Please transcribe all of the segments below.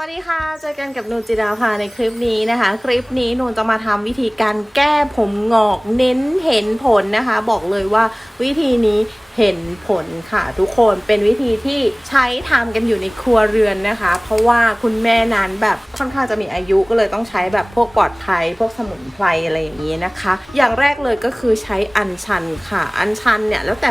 วัสดีค่ะ เจอกันกับนูจิดาภาในคลิปนี้นะคะ คลิปนี้นูจะมาทำวิธีการแก้ผมงอกเน้นเห็นผลนะคะ บอกเลยว่าวิธีนี้เห็นผลค่ะทุกคนเป็นวิธีที่ใช้ทำกันอยู่ในครัวเรือนนะคะ เพราะว่าคุณแม่นั้นแบบค่อนข้างจะมีอายุก็เลยต้องใช้แบบพวกปลอดภัยพวกสมุนไพรอะไรอย่างนี้นะคะ อย่างแรกเลยก็คือใช้อัญชันค่ะ อัญชันเนี่ยแล้วแต่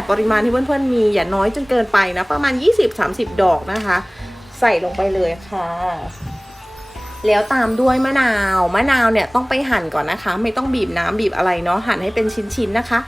ปริมาณที่เพื่อนๆมีอย่าน้อยจนเกินไปนะประมาณ 20-30 ดอกนะคะ ใส่ลงไปเลยค่ะ แล้วตามด้วยมะนาว มะนาวเนี่ยต้องไปหั่นก่อนนะคะ ไม่ต้องบีบน้ำบีบอะไรเนาะหั่นให้เป็นชิ้นๆนะคะ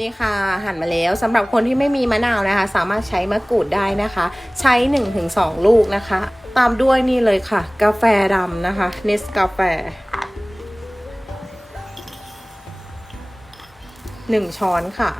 นี่ค่ะหั่นมาแล้วสำหรับคนที่ไม่มีมะนาวนะคะ สามารถใช้มะกรูดได้นะคะ ใช้ 1-2 ลูกนะคะ ตามด้วยนี่เลยค่ะ กาแฟดำนะคะเนสกาแฟหนึ่งช้อนค่ะ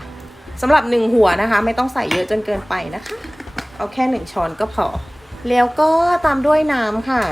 สำหรับหนึ่งหัวนะคะ ไม่ต้องใส่เยอะจนเกินไปนะคะ เอาแค่หนึ่งช้อนก็พอ แล้วก็ตามด้วยน้ำค่ะ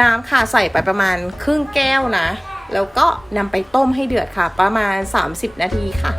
น้ำค่ะใส่ไปประมาณครึ่งแก้วนะ แล้วก็นำไปต้มให้เดือดค่ะ ประมาณ 30 นาทีค่ะ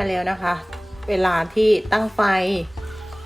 มาแล้วนะคะ เวลาที่ตั้งไฟ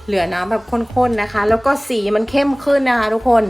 เหลือน้ำแบบข้นๆนะคะ แล้วก็สีมันเข้มขึ้นนะคะทุกคน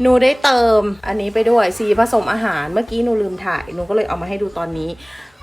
หนูได้เติมอันนี้ไปด้วยสีผสมอาหารเมื่อกี้หนูลืมถ่ายหนูก็เลยเอามาให้ดูตอนนี้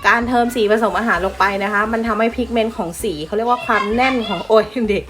การเติมสีผสมอาหารลงไปนะคะ มันทำให้พิกเมนต์ของสีเขาเรียกว่าความแน่นของโอ้ยเด็ก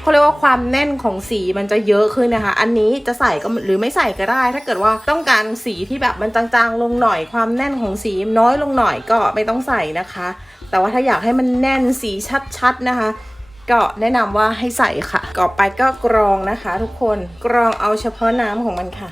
เขาเรียกว่าความแน่นของสีมันจะเยอะขึ้นนะคะ อันนี้จะใส่ก็หรือไม่ใส่ก็ได้ ถ้าเกิดว่าต้องการสีที่แบบมันจางๆลงหน่อยความแน่นของสีน้อยลงหน่อยก็ไม่ต้องใส่นะคะ แต่ว่าถ้าอยากให้มันแน่นสีชัดๆนะคะ ก็แนะนำว่าให้ใส่ค่ะต่อไปก็กรองนะคะ ทุกคนกรองเอาเฉพาะน้ำของมันค่ะ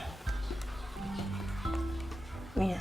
เนี่ย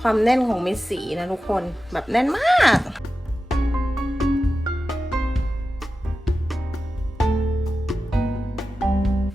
ความแน่นของเม็ดสีนะทุกคนแบบแน่นมาก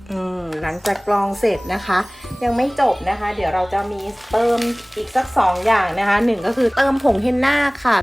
อืมหลังจากกรองเสร็จนะคะ ยังไม่จบนะคะ เดี๋ยวเราจะมีเติมอีกสักสองอย่างนะคะหนึ่งก็คือเติมผงเฮนน่าค่ะ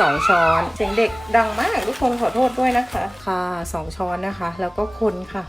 สองช้อนเสียงเด็กดังมากทุกคนขอโทษด้วยนะคะ ค่ะสองช้อนนะคะ แล้วก็คนค่ะ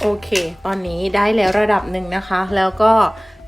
โอเค ตอนนี้ได้แล้วระดับหนึ่งนะคะ แล้วก็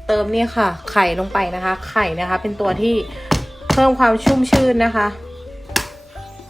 เติมเนี่ยค่ะ ไข่ลงไปนะคะ ไข่นะคะ เป็นตัวที่เพิ่มความชุ่มชื่นนะคะ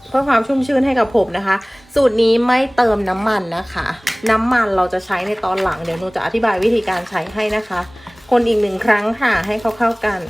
เพิ่มความชุ่มชื่นให้กับผมนะคะ สูตรนี้ไม่เติมน้ำมันนะคะ น้ำมันเราจะใช้ในตอนหลังเดี๋ยวหนูจะอธิบายวิธีการใช้ให้นะคะ คนอีกหนึ่งครั้งค่ะให้เขาเข้ากัน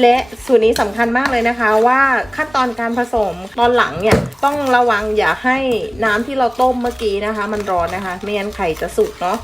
และสูตรนี้สำคัญมากเลยนะคะ ว่าขั้นตอนการผสมตอนหลังเนี่ยต้องระวังอย่าให้น้ำที่เราต้มเมื่อกี้นะคะ มันร้อนนะคะ ไม่งั้นไข่จะสุกเนาะ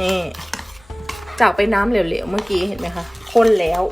นี่จากไปน้ำเหลวๆเมื่อกี้เห็นไหมคะข้นแล้ว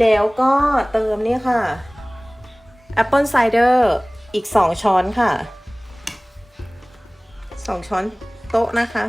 แล้วก็เติมนี่ค่ะแอปเปิลไซเดอร์อีก 2 ช้อนค่ะ 2 ช้อนโต๊ะนะคะ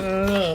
นี่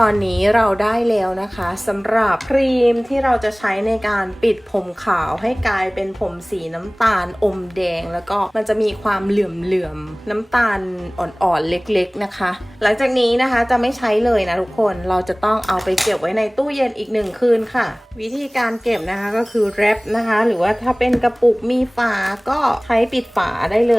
ตอนนี้เราได้แล้วนะคะสำหรับครีมที่เราจะใช้ในการปิดผมขาวให้กลายเป็นผมสีน้ำตาลอมแดง แล้วก็มันจะมีความเหลื่อมๆน้ำตาลอ่อนๆเล็กๆนะคะ หลังจากนี้นะคะจะไม่ใช้เลยนะทุกคนเราจะต้องเอาไปเก็บไว้ในตู้เย็นอีกหนึ่งคืนค่ะ วิธีการเก็บนะคะก็คือแรปนะคะ หรือว่าถ้าเป็นกระปุกมีฝาก็ใช้ปิดฝาได้เล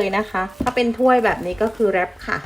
ยนะคะ ถ้าเป็นถ้วยแบบนี้ก็คือแรปค่ะ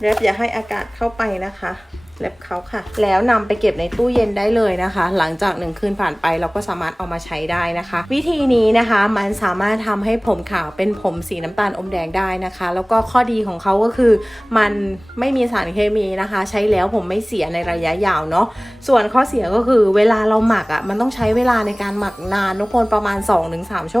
แรปอย่าให้อากาศเข้าไปนะคะ แรปเขาค่ะ แล้วนำไปเก็บในตู้เย็นได้เลยนะคะ หลังจากหนึ่งคืนผ่านไปเราก็สามารถเอามาใช้ได้นะคะ วิธีนี้นะคะมันสามารถทำให้ผมขาวเป็นผมสีน้ำตาลอมแดงได้นะคะ แล้วก็ข้อดีของเขาก็คือ มันไม่มีสารเคมีนะคะ ใช้แล้วผมไม่เสียในระยะยาวเนาะส่วนข้อเสียก็คือเวลาเราหมักอะ่ะมันต้องใช้เวลาในการหมักนานทุกคนประมาณ 2-3 ชั่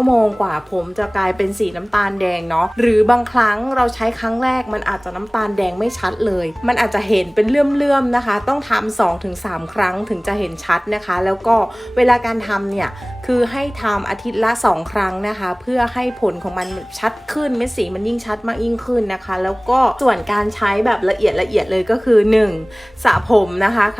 วโมงกว่า ผมจะกลายเป็นสีน้ำตาลแดงเนาะหรือบางครั้งเราใช้ครั้งแรกมันอาจจะน้ำตาลแดงไม่ชัดเลย มันอาจจะเห็นเป็นเลื่อมๆนะคะ ต้องทำสองถึงสามครั้งถึงจะเห็นชัดนะคะ แล้วก็เวลาการทำเนี่ยคือให้ทำอาทิตย์ละ 2 ครั้งนะคะ เพื่อให้ผลของมันชัดขึ้นเม็ดสีมันยิ่งชัดมากยิ่งขึ้นนะคะ แล้วก็ส่วนการใช้แบบละเอียดละเอียดเลยก็คือ 1. สระผมนะคะ ค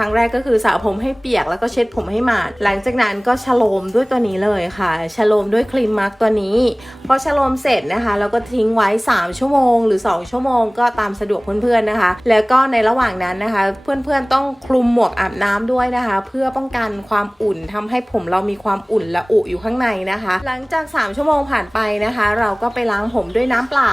รั้งแรกก็คือสระผมให้เปียกแล้วก็เช็ดผมให้หมาด หลังจากนั้นก็ชโลมด้วยตัวนี้เลยค่ะชโลมด้วยครีมมาร์กตัวนี้พอชโลมเสร็จนะคะเราก็ทิ้งไว้ 3 ชั่วโมง หรือ 2 ชั่วโมงก็ตามสะดวกเพื่อนๆนะคะ แล้วก็ในระหว่างนั้นนะคะ เพื่อนๆต้องคลุมหมวกอาบน้ำด้วยนะคะ เพื่อป้องกันความอุ่นทำให้ผมเรามีความอุ่นและอุอยู่ข้างในนะคะ หลังจาก 3 ชั่วโมงผ่านไปนะคะ เราก็ไปล้างผมด้วยน้ำเปล่า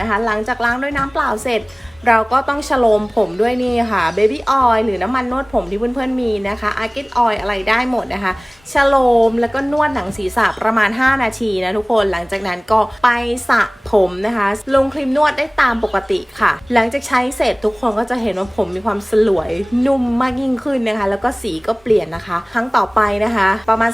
นะคะ หลังจากล้างด้วยน้ำเปล่าเสร็จ เราก็ต้องชโลมผมด้วยนี่ค่ะเบบี้ออยล์หรือน้ำมันนวดผมที่เพื่อนๆมีนะคะอาร์กิตออยล์อะไรได้หมดนะคะชโลมแล้วก็นวดหนังศีรษะประมาณ 5 นาทีนะทุกคนหลังจากนั้นก็ไปสระผมนะคะ ลงครีมนวดได้ตามปกติค่ะ หลังจากใช้เสร็จทุกคนก็จะเห็นว่าผมมีความสลวยนุ่มมากยิ่งขึ้นนะคะ แล้วก็สีก็เปลี่ยนนะคะ ครั้งต่อไปนะคะ ประมาณ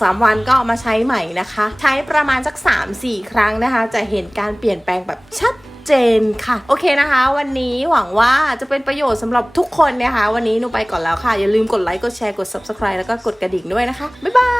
2-3 วันก็ามาใช้ใหม่นะคะ ใช้ประมาณสัก 3-4 ครั้งนะคะ จะเห็นการเปลี่ยนแปลงแบบชัด เจนค่ะ โอเคนะคะ วันนี้หวังว่าจะเป็นประโยชน์สำหรับทุกคนนะคะ วันนี้หนูไปก่อนแล้วค่ะ อย่าลืมกดไลค์กดแชร์กด subscribe แล้วก็กดกระดิ่งด้วยนะคะ บ๊ายบา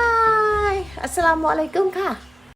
ยอัสสลามุอะลัยกุมค่ะ